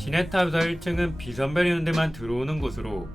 시내타워서 1층은 비선별 인원들만 들어오는 곳으로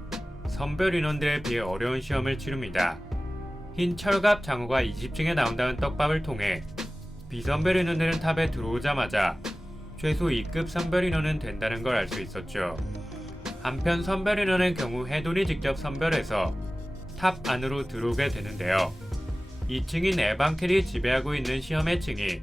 선별 인원들에 비해 어려운 시험을 치릅니다. 흰 철갑 장어가 20층에 나온다는 떡밥을 통해 비선별 인원들은 탑에 들어오자마자 최소 2급 선별 인원은 된다는 걸 알 수 있었죠. 한편 선별 인원의 경우 해돈이 직접 선별해서 탑 안으로 들어오게 되는데요. 2층인 에반켈이 지배하고 있는 시험의 층이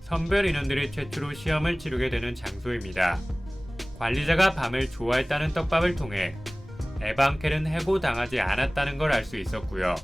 선별 인원들이 최초로 시험을 치르게 되는 장소입니다. 관리자가 밤을 좋아했다는 떡밥을 통해 에반켈은 해고당하지 않았다는 걸 알 수 있었고요.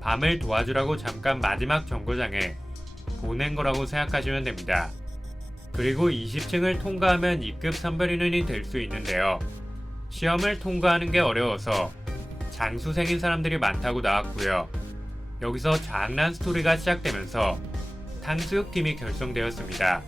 밤을 도와주라고 잠깐 마지막 정거장에 보낸 거라고 생각하시면 됩니다. 그리고 20층을 통과하면 2급 선별 인원이 될 수 있는데요. 시험을 통과하는 게 어려워서 장수생인 사람들이 많다고 나왔고요. 여기서 장난 스토리가 시작되면서 탕수육 팀이 결성되었습니다.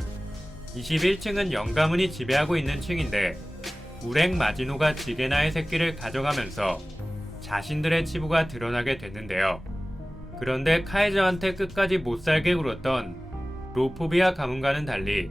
21층은 영가문이 지배하고 있는 층인데 우랭 마지노가 지게나의 새끼를 가져가면서 자신들의 치부가 드러나게 됐는데요. 그런데 카이저한테 끝까지 못살게 굴었던 로포비아 가문과는 달리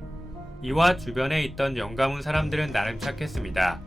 이와 주변에 있던 영가문 사람들은 나름 착했습니다.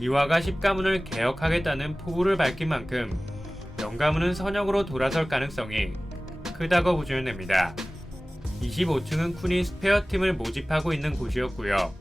이와가 10가문을 개혁하겠다는 포부를 밝힌 만큼 영가문은 선역으로 돌아설 가능성이 크다고 됩니다. 25층은 쿤이 스페어 팀을 모집하고 있는 곳이었고요.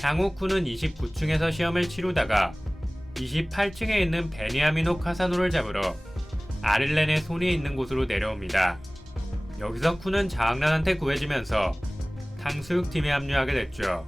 향후 쿤은 29층에서 시험을 치르다가 28층에 있는 베니아미노 카사노를 잡으러 아릴렌의 손이 있는 곳으로 내려옵니다. 여기서 쿤은 자학란한테 구해지면서 탕수육 팀에 합류하게 됐죠.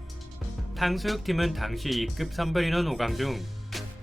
탕수육 팀은 당시 2급 선별 인원 5강 중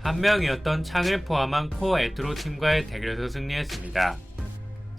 한 명이었던 창을 포함한 코어 에트로 팀과의 대결에서 승리했습니다.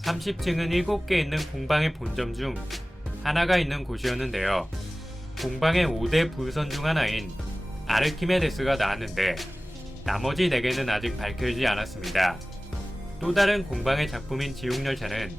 30층은 7개 있는 공방의 본점 중 하나가 있는 곳이었는데요. 공방의 5대 불선 중 하나인 아르키메데스가 나왔는데 나머지 4개는 아직 밝혀지지 않았습니다. 또 다른 공방의 작품인 지옥열차는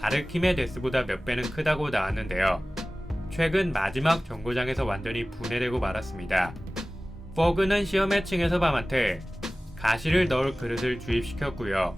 아르키메데스보다 몇 배는 크다고 나왔는데요. 최근 마지막 정거장에서 완전히 분해되고 말았습니다. 버그는 시험의 층에서 밤한테 가시를 넣을 그릇을 주입시켰고요.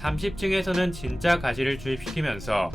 30층에서는 진짜 가시를 주입시키면서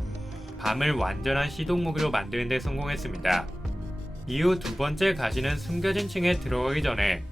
밤을 완전한 시동무기로 만드는 데 성공했습니다. 이후 두 번째 가시는 숨겨진 층에 들어가기 전에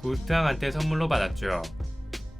구스트항한테 선물로 받았죠.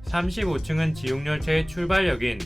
35층은 지옥열차의 출발역인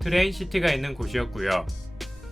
트레인시티가 있는 곳이었고요.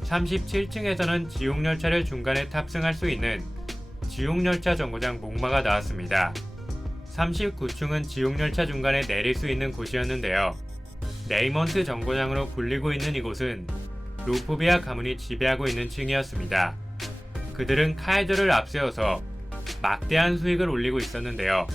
37층에서는 지옥열차를 중간에 탑승할 수 있는 지옥열차 정거장 목마가 나왔습니다. 39층은 지옥열차 중간에 내릴 수 있는 곳이었는데요. 네이먼트 정거장으로 불리고 있는 이곳은 루포비아 가문이 지배하고 있는 층이었습니다. 그들은 카이저를 앞세워서 막대한 수익을 올리고 있었는데요.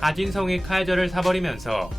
하진성이 카이저를 사버리면서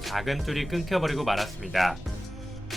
작은 줄이 끊겨버리고 말았습니다.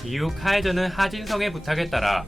이후 카이저는 하진성의 부탁에 따라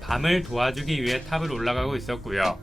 밤을 도와주기 위해 탑을 올라가고 있었고요.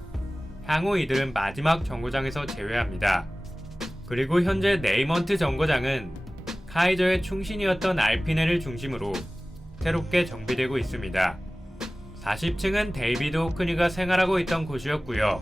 향후 이들은 마지막 정거장에서 제외합니다. 그리고 현재 네이먼트 정거장은 카이저의 충신이었던 알피네를 중심으로 새롭게 정비되고 있습니다. 40층은 데이비드 호크니가 생활하고 있던 곳이었고요.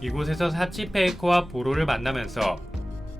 이곳에서 사치 페이커와 보로를 만나면서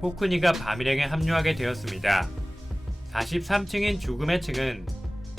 호크니가 바밀행에 합류하게 되었습니다. 43층인 죽음의 층은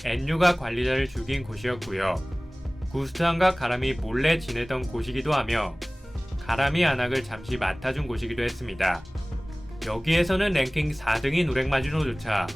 엔유가 관리자를 죽인 곳이었고요. 구스트함과 가람이 몰래 지내던 곳이기도 하며 가람이 안악을 잠시 맡아준 곳이기도 했습니다. 여기에서는 랭킹 4등인 우렉마지노조차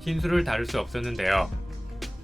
신수를 다룰 수 없었는데요.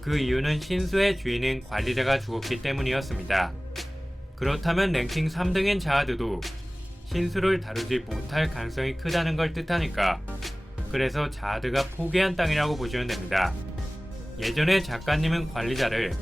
그 이유는 신수의 주인인 관리자가 죽었기 때문이었습니다. 그렇다면 랭킹 3등인 자하드도 신수를 다루지 못할 가능성이 크다는 걸 뜻하니까 그래서 자하드가 포기한 땅이라고 보시면 됩니다. 예전에 작가님은 관리자를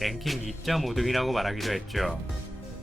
랭킹 2.5등이라고 말하기도 했죠.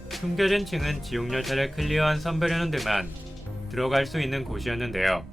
숨겨진 층은 지옥열차를 클리어한 선별연원들만 들어갈 수 있는 곳이었는데요.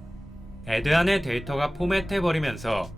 에드안의 데이터가 포맷해버리면서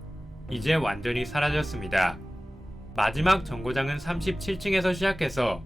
이제 완전히 사라졌습니다. 마지막 정거장은 37층에서 시작해서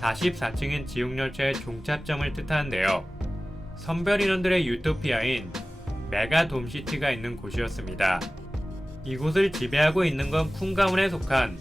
44층인 지옥열차의 종착점을 뜻하는데요. 선별 인원들의 유토피아인 메가돔시티가 있는 곳이었습니다. 이곳을 지배하고 있는 건 쿤 가문에 속한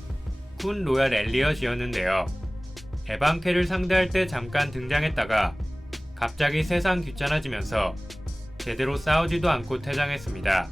쿤 로얄 엘리엇이었는데요. 에반케를 상대할 때 잠깐 등장했다가 갑자기 세상 귀찮아지면서 제대로 싸우지도 않고 퇴장했습니다.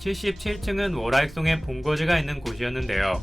77층은 워라익송의 본거지가 있는 곳이었는데요.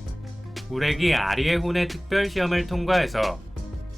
우렉이 아리의 혼의 특별 시험을 통과해서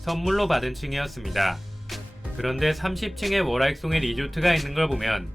선물로 받은 층이었습니다. 그런데 30층에 월화익송의 리조트가 있는 걸 보면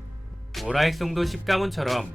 월화익송도 10가문처럼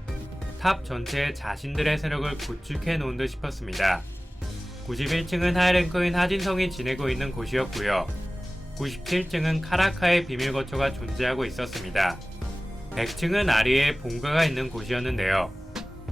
탑 전체에 자신들의 세력을 구축해 놓은 듯 싶었습니다. 91층은 하이랭커인 하진성이 지내고 있는 곳이었고요. 97층은 카라카의 비밀 거처가 존재하고 있었습니다. 100층은 아리의 본가가 있는 곳이었는데요.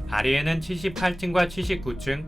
아리에는 78층과 79층,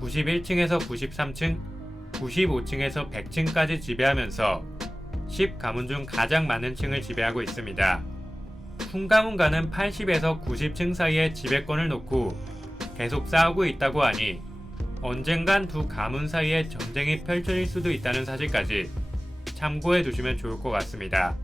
91층에서 93층, 95층에서 100층까지 지배하면서 10 가문 중 가장 많은 층을 지배하고 있습니다. 훈가문가는 80에서 90층 사이에 지배권을 놓고 계속 싸우고 있다고 하니 언젠간 두 가문 사이에 전쟁이 펼쳐질 수도 있다는 사실까지 참고해 두시면 좋을 것 같습니다.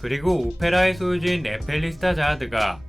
그리고 오페라의 소유주인 네펠리스타 자하드가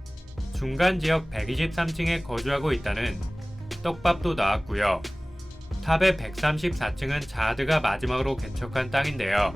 중간 지역 123층에 거주하고 있다는 떡밥도 나왔고요. 탑의 134층은 자하드가 마지막으로 개척한 땅인데요.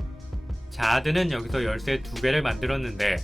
자하드는 여기서 열쇠 두 개를 만들었는데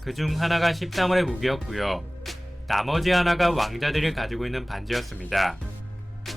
그 중 하나가 13월의 무기였고요. 나머지 하나가 왕자들이 가지고 있는 반지였습니다.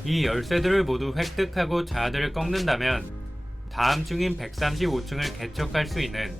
이 열쇠들을 모두 획득하고 자하드를 꺾는다면 다음 층인 135층을 개척할 수 있는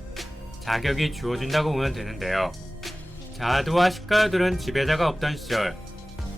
자격이 주어진다고 보면 되는데요. 자하드와 시카요들은 지배자가 없던 시절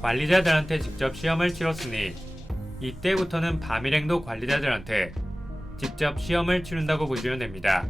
관리자들한테 직접 시험을 치렀으니 이때부터는 밤일행도 관리자들한테 직접 시험을 치른다고 보시면 됩니다.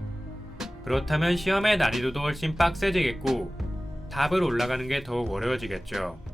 그렇다면 시험의 난이도도 훨씬 빡세지겠고 탑을 올라가는 게 더욱 어려워지겠죠.